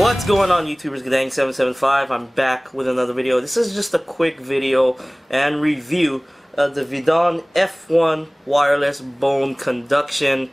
What's going on YouTubers Guddang775 I'm back with another video. This is just a quick video and review of the Vidonn F1 wireless bone conduction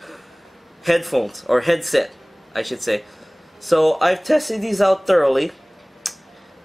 headphones or headset I should say. So I've tested these out thoroughly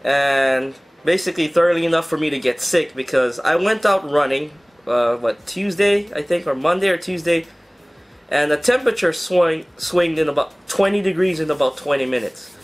and basically thoroughly enough for me to get sick because I went out running uh, what Tuesday I think or Monday or Tuesday and the temperature swung, swinged in about 20 degrees in about 20 minutes.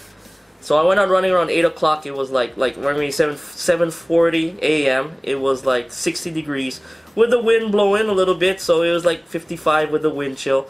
So I went out running around 8 o'clock. It was like, like when 7, 7.40 a.m., it was like 60 degrees with the wind blowing a little bit. So it was like 55 with the wind chill.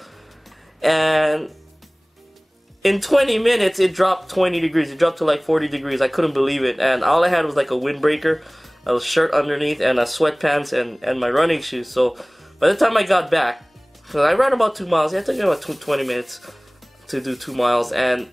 And in 20 minutes, it dropped 20 degrees. It dropped to like 40 degrees. I couldn't believe it. And all I had was like a windbreaker, a shirt underneath, and a sweatpants and, and my running shoes. So by the time I got back, so I ran about two miles. It took me about 20 minutes to do two miles. And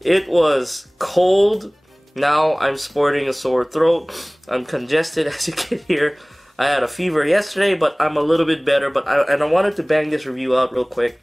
it was cold. Now I'm sporting a sore throat. I'm congested as you can hear. I had a fever yesterday, but I'm a little bit better. But I, and I wanted to bang this review out real quick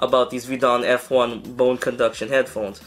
about these Vidonn F1 bone conduction headphones.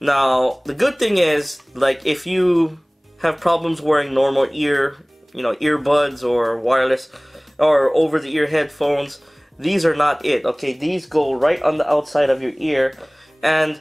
Now, the good thing is, like, if you have problems wearing normal ear, you know, earbuds or wireless or over-the-ear headphones, these are not it. Okay, these go right on the outside of your ear and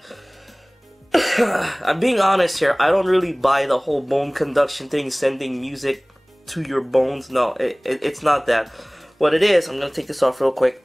I'm being honest here, I don't really buy the whole bone conduction thing, sending music to your bones. No, it, it, it's not that. What it is, I'm to take this off real quick.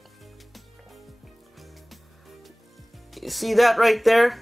You see that right there?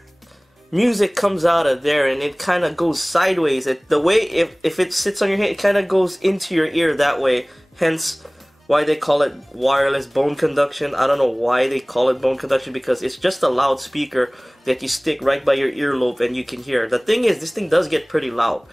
Music comes out of there and it kind of goes sideways. It, the way, if, if it sits on your head, it kind of goes into your ear that way. Hence, why they call it wireless bone conduction. I don't know why they call it bone conduction because it's just a loudspeaker that you stick right by your earlobe and you can hear. The thing is, this thing does get pretty loud.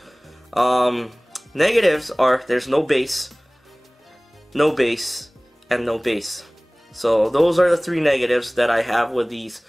Um, negatives are there's no bass, no bass, and no bass. So those are the three negatives that I have with these.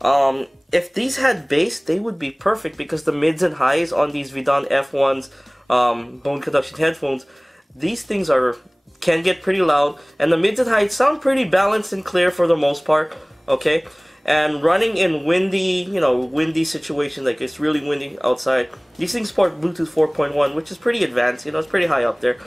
Um, if these had bass, they would be perfect because the mids and highs on these Vidonn F1s um, bone conduction headphones, these things are can get pretty loud, and the mids and highs sound pretty balanced and clear for the most part, okay? And running in windy, you know, windy situation, like it's really windy outside, these things support Bluetooth 4.1, which is pretty advanced, you know, it's pretty high up there.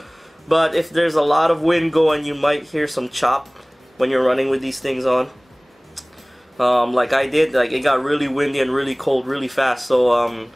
But if there's a lot of wind going, you might hear some chop when you're running with these things on. Um, like I did, like it got really windy and really cold really fast, so, um,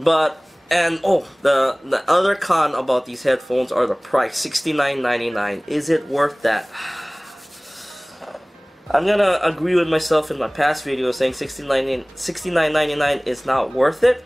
but and oh, the the other con about these headphones are the price, $69.99. Is it worth that? I'm gonna agree with myself in my past video saying $69.99 is not worth it.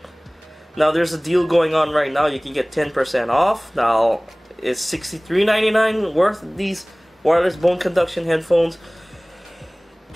Now there's a deal going on right now. You can get 10% off. Now is $63.99 worth these wireless bone conduction headphones?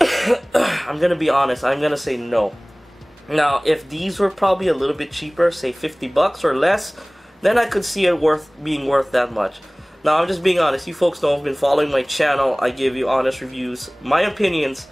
I'm gonna be honest. I'm gonna say no. Now, if these were probably a little bit cheaper, say 50 bucks or less, then I could see it worth being worth that much. Now, I'm just being honest. You folks know I've been following my channel. I give you honest reviews, my opinions,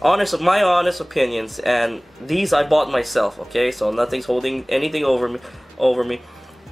honest, of my honest opinions, and these I bought myself. Okay, so nothing's holding anything over me, over me.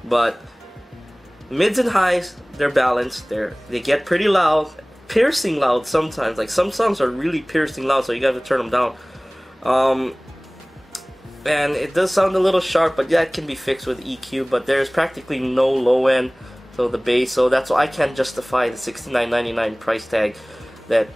But mids and highs, they're balanced. They're they get pretty loud, piercing loud sometimes. Like some songs are really piercing loud, so you got to turn them down. Um, and it does sound a little sharp but that can be fixed with EQ but there's practically no low end so the bass so that's why I can't justify the $69.99 price tag that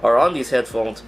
are on these headphones.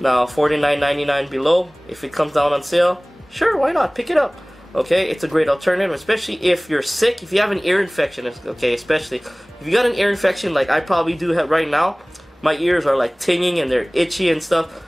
Now $49.99 below if it comes down on sale sure why not? Pick it up okay? It's a great alternative especially if you're sick if you have an ear infection okay especially if you got an ear infection like I probably do have right now my ears are like tinging and they're itchy and stuff.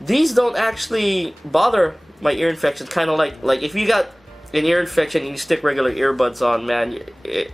These don't actually bother my ear infection. Kind of like like if you got an ear infection and you stick regular earbuds on, man, it,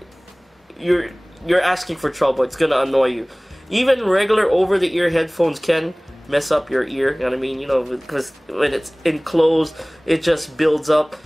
you're you're asking for trouble. It's gonna annoy you. Even regular over-the-ear headphones can mess up your ear. You know what I mean? You know, because when it's enclosed, it just builds up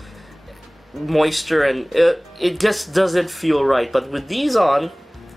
moisture and it, it just doesn't feel right. But with these on,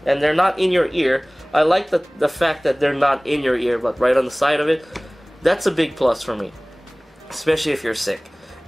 and they're not in your ear, I like the, the fact that they're not in your ear, but right on the side of it. That's a big plus for me especially if you're sick.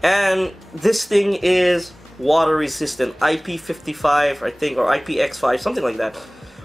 And this thing is water resistant, IP55 I think, or IPX5, something like that.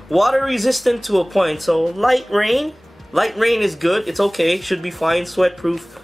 Water resistant to a point, so light rain, light rain is good, it's okay, should be fine, sweat proof.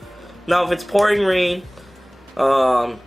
Now, if it's pouring rain, um,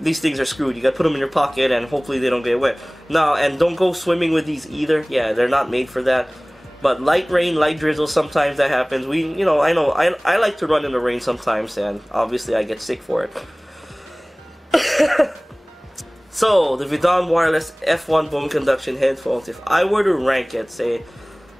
these things are screwed. You gotta put them in your pocket and hopefully they don't get wet. Now, and don't go swimming with these either. Yeah, they're not made for that. But light rain, light drizzle, sometimes that happens. We, you know, I know, I, I like to run in the rain sometimes, and obviously I get sick for it. so, the Vidonn Wireless F1 Bone Conduction headphones, if I were to rank it, say,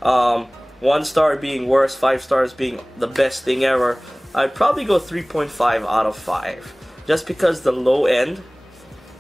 um, one star being worst, five stars being the best thing ever, I'd probably go 3.5 out of 5. Just because the low end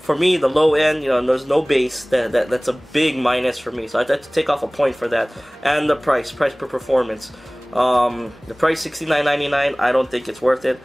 for me, the low end, you know, there's no bass. That, that that's a big minus for me. So I had to take off a point for that. And the price, price per performance. Um, the price $69.99. I don't think it's worth it.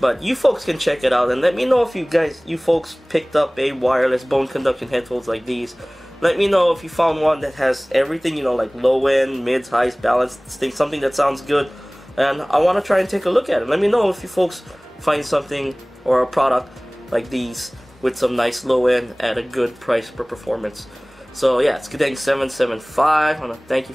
But you folks can check it out and let me know if you guys, you folks picked up a wireless bone conduction headphones like these. Let me know if you found one that has everything, you know, like low end, mids, highs, balanced, thing, something that sounds good. And I want to try and take a look at it. Let me know if you folks find something or a product like these with some nice low end at a good price per performance. So yeah, it's Guddang775. I want to thank you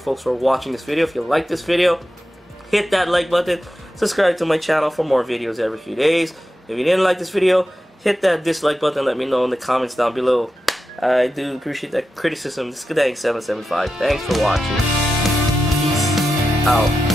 folks for watching this video. If you like this video, hit that like button. Subscribe to my channel for more videos every few days. If you didn't like this video, hit that dislike button. Let me know in the comments down below. I do appreciate that criticism. This is Guddang775. Thanks for watching. Peace out.